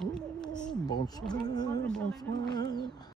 Oh, bonsoir, bonsoir.